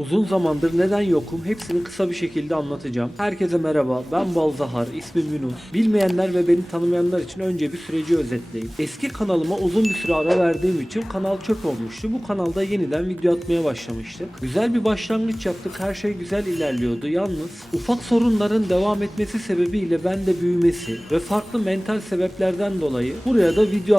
Uzun zamandır neden yokum hepsini kısa bir şekilde anlatacağım. Herkese merhaba ben Balzahar ismim Yunus. Bilmeyenler ve beni tanımayanlar için önce bir süreci özetleyeyim. Eski kanalıma uzun bir süre ara verdiğim için kanal çöp olmuştu. Bu kanalda yeniden video atmaya başlamıştık. Güzel bir başlangıç yaptık her şey güzel ilerliyordu. Yalnız ufak sorunların devam etmesi sebebiyle ben de büyümesi ve farklı mental sebeplerden dolayı buraya da video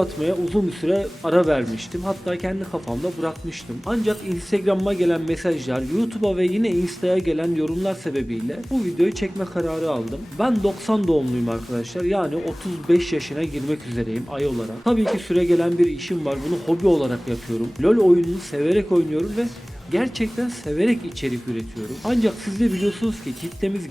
atmaya uzun bir süre ara vermiştim. Hatta kendi kafamda bırakmıştım. Ancak Instagram'ıma gelen mesajlar, YouTube'a ve yine Insta'ya gelen yorumlar sebebiyle bu videoyu çekme kararı aldım. Ben 90 doğumluyum arkadaşlar. Yani 35 yaşına girmek üzereyim ay olarak. Tabii ki süre gelen bir işim var. Bunu hobi olarak yapıyorum. LoL oyununu severek oynuyorum ve gerçekten severek içerik üretiyorum. Ancak siz de biliyorsunuz ki kitlemiz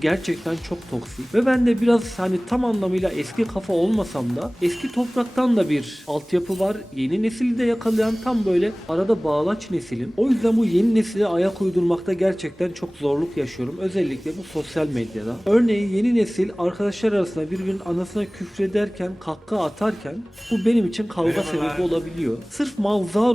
gerçekten çok toksik. Ve ben de biraz hani tam anlamıyla eski kafa olmasam da eski topraktan da bir altyapı var. Yeni nesili de yakalayan tam böyle arada bağlaç nesilim. O yüzden bu yeni nesile ayak uydurmakta gerçekten çok zorluk yaşıyorum. Özellikle bu sosyal medyada. Örneğin yeni nesil arkadaşlar arasında birbirinin anasına küfrederken, kahkaha atarken bu benim için kavga sebebi olabiliyor. Sırf malzar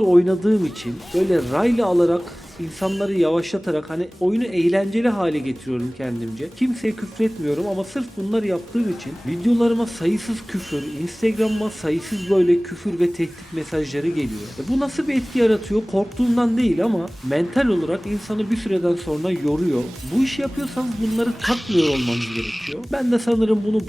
oynadığım için böyle rayla alarak insanları yavaşlatarak hani oyunu eğlenceli hale getiriyorum kendimce. Kimseye küfretmiyorum ama sırf bunları yaptığım için videolarıma sayısız küfür, Instagram'ıma sayısız böyle küfür ve tehdit mesajları geliyor. E bu nasıl bir etki yaratıyor? Korktuğumdan değil ama mental olarak insanı bir süreden sonra yoruyor. Bu işi yapıyorsanız bunları takmıyor olmanız gerekiyor. Ben de sanırım bunu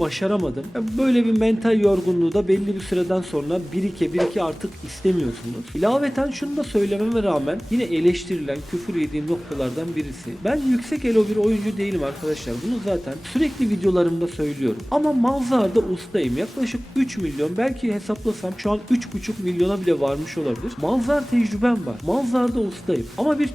başaramadım. E böyle bir mental yorgunluğu da belli bir süreden sonra birike birike artık istemiyorsunuz. İlaveten şunu da söylememe rağmen yine eleştirilen, küfür yediğim noktalardan birisi. Ben yüksek elo bir oyuncu değilim arkadaşlar. Bunu zaten sürekli videolarımda söylüyorum. Ama Malzar'da ustayım. Yaklaşık 3 milyon belki hesaplasam şu an 3,5 milyona bile varmış olabilir. Malzar tecrübem var. Malzar'da ustayım. Ama bir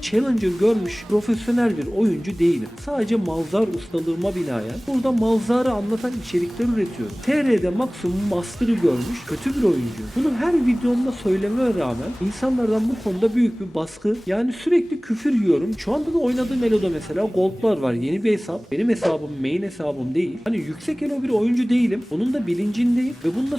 challenger görmüş profesyonel bir oyuncu değilim. Sadece Malzar ustalığıma binaen burada Malzar'ı anlatan içerikler üretiyorum. TR'de maksimum master'ı görmüş kötü bir oyuncu. Bunu her videomda söylememe rağmen insanlardan bu konuda büyük bir baskı yani sürekli küfür yiyorum. Şu anda da oynadığım Elo'da mesela goldlar var. Yeni bir hesap. Benim hesabım main hesabım değil. Hani yüksek Elo bir oyuncu değilim. Bunun da bilincindeyim ve bunu da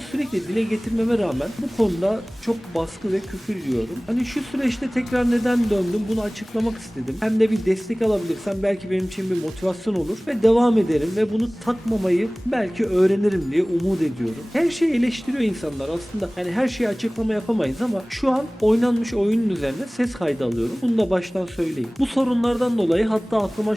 sürekli dile getirmeme rağmen bu konuda çok baskı ve küfür yiyorum. Hani şu süreçte tekrar neden döndüm bunu açıklamak istedim. Hem de bir destek alabilirsem belki benim için bir motivasyon olur ve devam ederim ve bunu takmamayı belki öğrenirim diye umut ediyorum. Her şeyi eleştiriyor insanlar aslında. Yani her şeyi açıklama yapamayız ama şu an oynanmış oyunun üzerine ses kaydı alıyorum. Bunu da baştan söyleyeyim. Bu sorunlardan dolayı hatta aklıma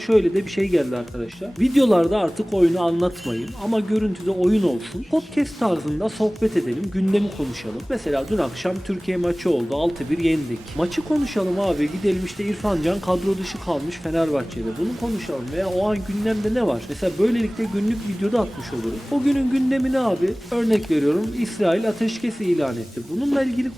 şöyle de bir şey geldi arkadaşlar. Videolarda artık oyunu anlatmayın ama görüntüde oyun olsun. Podcast tarzında sohbet edelim, gündemi konuşalım. Mesela dün akşam Türkiye maçı oldu. 6-1 yendik. Maçı konuşalım abi. Gidelim işte İrfan Can kadro dışı kalmış Fenerbahçe'de. Bunu konuşalım veya o an gündemde ne var? Mesela böylelikle günlük videoda atmış oluruz. O günün gündemini abi örnek veriyorum İsrail ateşkes ilan etti. Bununla ilgili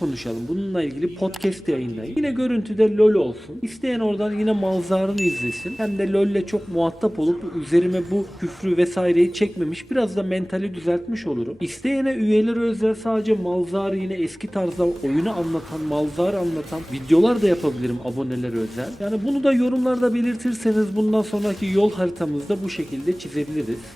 konuşalım. Bununla ilgili podcast yayınlayın. Yine görüntüde LOL olsun. İsteyen oradan yine malzarını izlesin. Hem de LoL'le çok muhatap olup üzerime bu küfrü vesaireyi çekmemiş. Biraz da mentali düzeltmiş olurum. İsteyene üyeleri özel sadece malzarı yine eski tarzda oyunu anlatan, malzarı anlatan videolar da yapabilirim abonelere özel. Yani bunu da yorumlarda belirtirseniz bundan sonraki yol haritamızda bu şekilde çizebiliriz.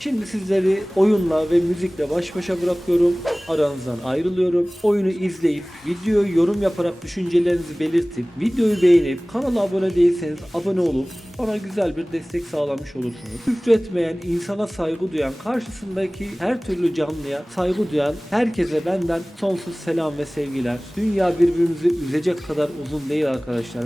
Şimdi sizleri oyunla ve müzikle baş başa bırakıyorum. Aranızdan ayrılıyorum. Oyunu izleyip, videoyu yorum yaparak düşüncelerinizi belirtip, videoyu beğenip, kanala abone değilseniz abone olup bana güzel bir destek sağlamış olursunuz. Küfretmeyen, insana saygı duyan, karşısındaki her türlü canlıya saygı duyan herkese benden sonsuz selam ve sevgiler. Dünya birbirimizi üzecek kadar uzun değil arkadaşlar.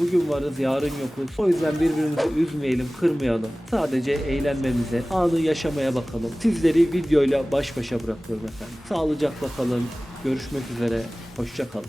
Bugün varız, yarın yokuz. O yüzden birbirimizi üzmeyelim, kırmayalım. Sadece eğlenmemize, anı yaşamaya bakalım. Sizleri videoyla baş başa bırakıyorum efendim. Sağlıcakla kalın. Görüşmek üzere. Hoşça kalın.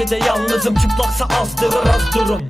Gecede yalnızım çıplaksa azdırır az durum.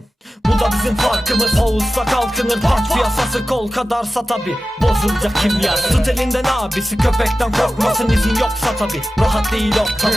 Bu da bizim farkımız Ağustos kalkınır. Punch piyasası kol kadarsa tabi Bozulacak kimya. Tut elinden abisi köpekten korkmasın izin yoksa tabi Rahat değil o tabi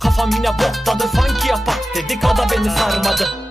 Kafam yine boktadır sanki yapak dedik o da beni sarmadı